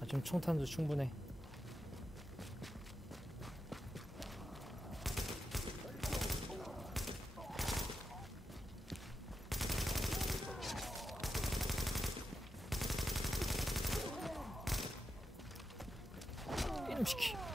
아, 지금 총탄도 충분해. 이놈 시키.